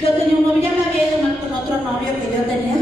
Yo tenía un novio, ya me había ido mal con otro novio que yo tenía,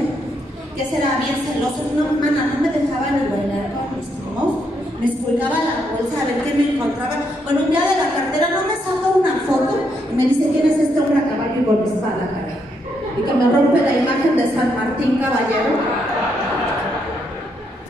que ese era bien celoso. No, mana, no me dejaba ni bailar con mis primos. Me expulgaba la bolsa a ver qué me encontraba. Bueno, un día de la cartera no me saca una foto y me dice quién es este hombre a caballo y con espada, cara. Y que me rompe la imagen de San Martín Caballero.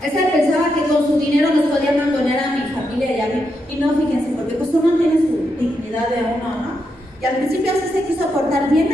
Ese pensaba que con su dinero nos podía mangonear a mi familia y a mí. Y no, fíjense, porque pues uno tiene su dignidad de uno, ¿no? Y al principio así se quiso portar bien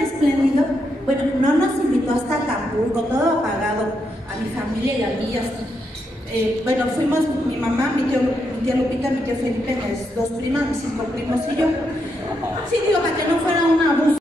Bueno, no nos invitó hasta Acapulco, todo apagado, a mi familia y a mí. Eh, bueno, fuimos mi mamá, mi, tío, tía Lupita, mi tío Felipe, mis dos primas, mis cinco primos y yo.